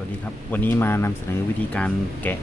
วัสดีครับ วันนี้มานำเสนอวิธีการแกะ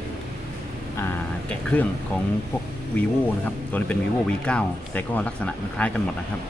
แกะเครื่องของพวก vivo นะครับ ตัวนี้เป็น vivo v9 แต่ก็ลักษณะมันคล้ายกันหมดนะครับ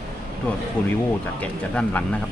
ตัวคูณ vivo จะแกะจากด้านหลังนะครับ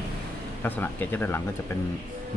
ลักษณะแกะจากด้านหลังก็จะเป็น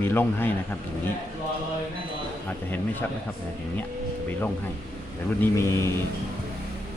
มีร่องให้นะครับอย่างนี้ อาจจะเห็นไม่ชัดนะครับแต่อย่างเงี้ยจะมีร่องให้ แต่รุ่นนี้มี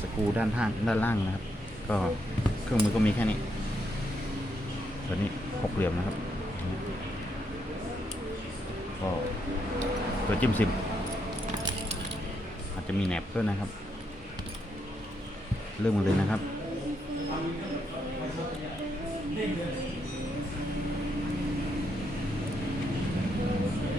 สกรูด้านข้างด้านล่างนะครับ ก็เครื่องมือก็มีแค่นี้ ตัวนี้หกเหลี่ยมนะครับ ก็ตัวจิ้มซิม อาจจะมีแหนบด้วยนะครับ เริ่มเลยนะครับ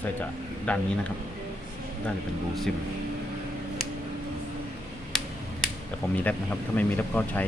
ใส่จากด้านนี้นะครับด้านนี้เป็นรูซิม แต่ผมมีเล็บนะครับ ถ้าไม่มีเล็บก็ใช้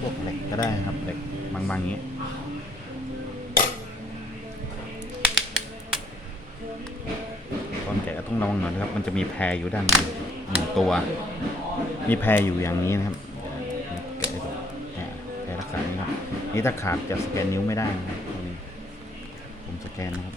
พวกเหล็กก็ได้ครับเหล็กบางๆอย่างนี้ตอนแกะก็ต้องระวังหน่อยนะครับ มันจะมีแพรอยู่ด้านในหนึ่งตัว มีแพรอยู่อย่างนี้นะครับแกะให้ดูแพรรักษานี้ครับ นี่ถ้าขาดจะสแกนนิ้วไม่ได้นะครับตรงนี้ผมสแกนนะครับ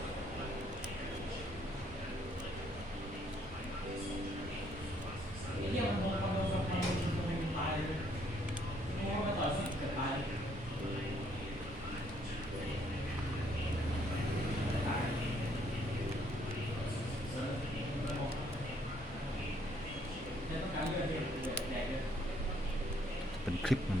คลิปมัน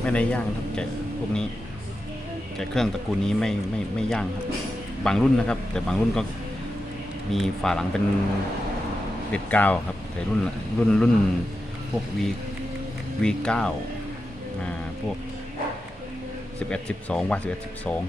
ไม่ได้ย่างครับแกะพวกนี้แกะเครื่องตระกูลนี้ไม่ไม่ไม่ย่างครับ บางรุ่นนะครับ แต่บางรุ่นก็มีฝาหลังเป็น เด็ดเก้าครับแต่รุ่นรุ่นรุ่นพวก V V9 มาพวก 11 12 Y 11 12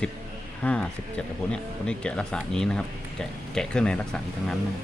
15 17แต่พวกเนี้ยพวกนี้แกะลักษณะนี้นะครับ แกะแกะเครื่องในลักษณะนี้ทั้งนั้นนะ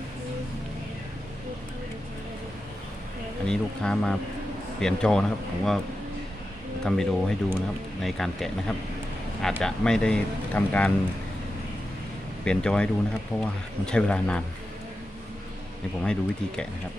อันนี้ลูกค้ามาเปลี่ยนจอนะครับ ผมก็ทำวิดีโอให้ดูนะครับ ในการแกะนะครับ อาจจะไม่ได้ทำการเปลี่ยนจอให้ดูนะครับ เพราะว่ามันใช้เวลานาน นี่ผมให้ดูวิธีแกะนะครับ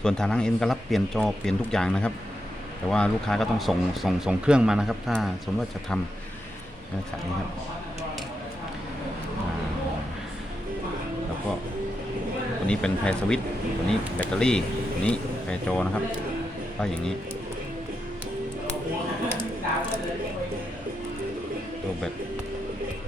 ส่วนทางล้างเอ็นก็รับเปลี่ยนจอเปลี่ยนทุกอย่างนะครับ แต่ว่าลูกค้าก็ต้องส่งส่งส่งเครื่องมานะครับ ถ้าสมมติว่าจะทำลักษณะนี้ครับแล้วก็ตัวนี้เป็นไฟสวิตช์ตัวนี้แบตเตอรี่ตัวนี้ไฟจอนะครับก็อย่างนี้ตัวแบต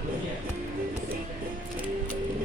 อย่างนี้ครับแบต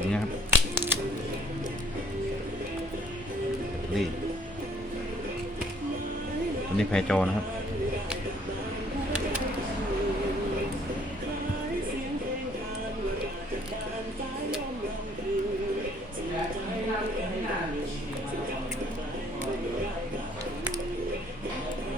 เต ตัวนี้แพรจนะครับ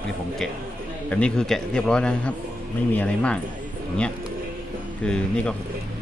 นี่ผมแกะ แบบนี้คือแกะเรียบร้อยแล้วนะครับ ไม่มีอะไรมาก อย่างเงี้ย คือนี่ก็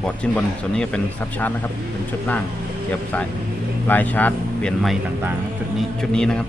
บอร์ดชิ้นบน ส่วนนี้ก็เป็นซับชาร์จนะครับ เป็นชุดล่างเกี่ยวกับสายลายชาร์จเปลี่ยนไม้ต่างๆ ชุดนี้ ชุดนี้นะครับ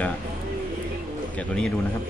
จะแกะตัวนี้ดูนะครับ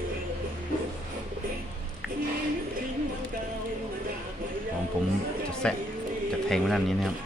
ของผมจะแซะจะแทงไว้ด้านนี้นะครับ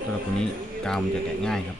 แล้วก็ตัวนี้กาวมันจะแกะง่ายครับ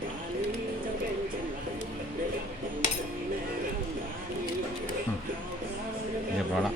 เรียบร้อยละ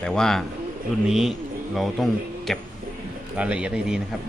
แต่ว่ารุ่นนี้เราต้องเก็บรายละเอียดให้ดีนะครับ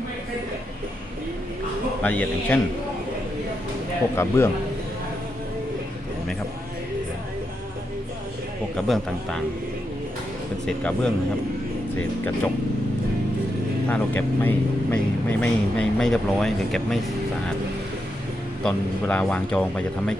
รายละเอียดอย่างเช่น พวกกระเบื้องเห็นไหมครับ พวกกระเบื้องต่างๆ เป็นเศษกระเบื้องนะครับ เศษกระจก ถ้าเราเก็บไม่ไม่ไม่ไม่ไม่ไม่เรียบร้อยหรือเก็บไม่สะอาดตอนเวลาวางจองไปจะทำให้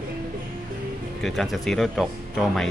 เกิดการเสียดสีแล้วจอกจอใหม่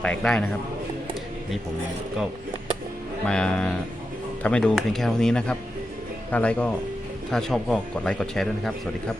แตกได้นะครับ นี่ผมก็มาทำให้ดูเพียงแค่เท่านี้นะครับ ถ้าไลค์ก็ถ้าชอบก็กดไลค์กดแชร์ด้วยนะครับ สวัสดีครับ